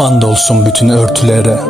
Andolsun bütün örtülere,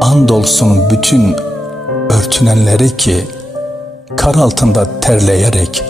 andolsun bütün örtünenlere ki kar altında terleyerek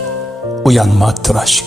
uyanmaktır aşk.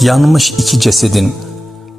Yanmış iki cesedin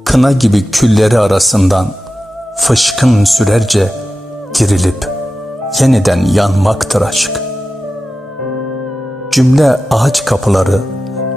kına gibi külleri arasından fışkın sürerce dirilip yeniden yanmaktır aşk. Cümle ağaç kapıları,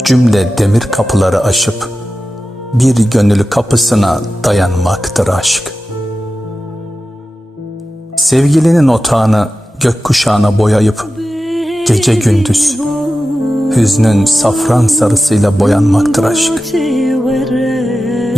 cümle demir kapıları aşıp bir gönül kapısına dayanmaktır aşk. Sevgilinin otağını gökkuşağına boyayıp gece gündüz hüznün safran sarısıyla boyanmaktır aşk.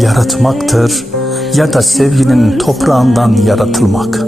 Yaratmaktır ya da sevginin toprağından yaratılmak.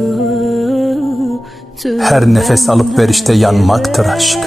Her nefes alıp verişte yanmaktır aşk.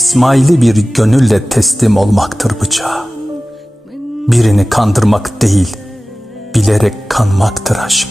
İsmail'i bir gönülle teslim olmaktır bıçağa. Birini kandırmak değil, bilerek kanmaktır aşk.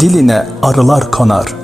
Diline arılar konar,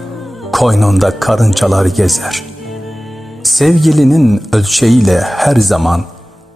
koynunda karıncalar gezer. Sevgilinin ölçeğiyle her zaman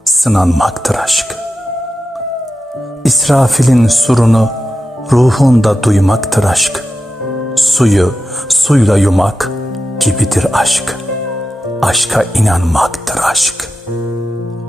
sınanmaktır aşk. İsrafil'in surunu ruhunda duymaktır aşk. Suyu suyla yumak gibidir aşk. Aşka inanmaktır aşk.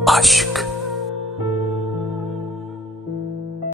Aşk.